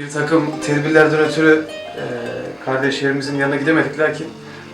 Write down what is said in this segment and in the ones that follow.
Bir takım tedbirlerden ötürü e, kardeşlerimizin yanına gidemedik lakin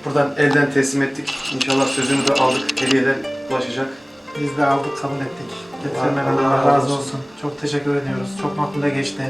buradan elden teslim ettik. İnşallah sözünü de aldık. Hediyeler ulaşacak. Biz de aldık, kabul ettik. Getirmeden Allah Allah razı olsun. olsun. Çok teşekkür ediyoruz. Çok makbule geçti.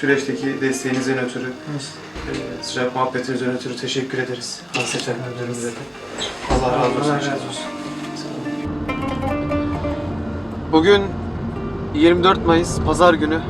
Süreçteki desteğinizden ötürü, e, sıcak muhabbetinizden ötürü teşekkür ederiz. Hasreten müdürümüze de. Allah razı olsun. Allah razı olsun. Bugün 24 Mayıs Pazar günü.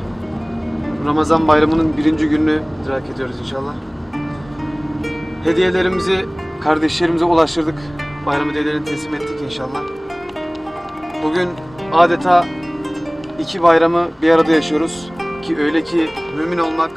Ramazan bayramının birinci gününü idrak ediyoruz inşallah. Hediyelerimizi kardeşlerimize ulaştırdık. Bayram hediyelerini teslim ettik inşallah. Bugün adeta iki bayramı bir arada yaşıyoruz. Ki öyle ki mümin olmak,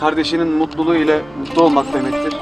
kardeşinin mutluluğu ile mutlu olmak demektir.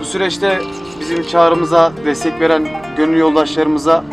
Bu süreçte bizim çağrımıza destek veren gönül yoldaşlarımıza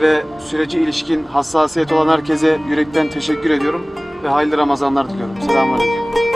ve sürece ilişkin hassasiyet olan herkese yürekten teşekkür ediyorum ve hayırlı Ramazanlar diliyorum. Selamünaleyküm.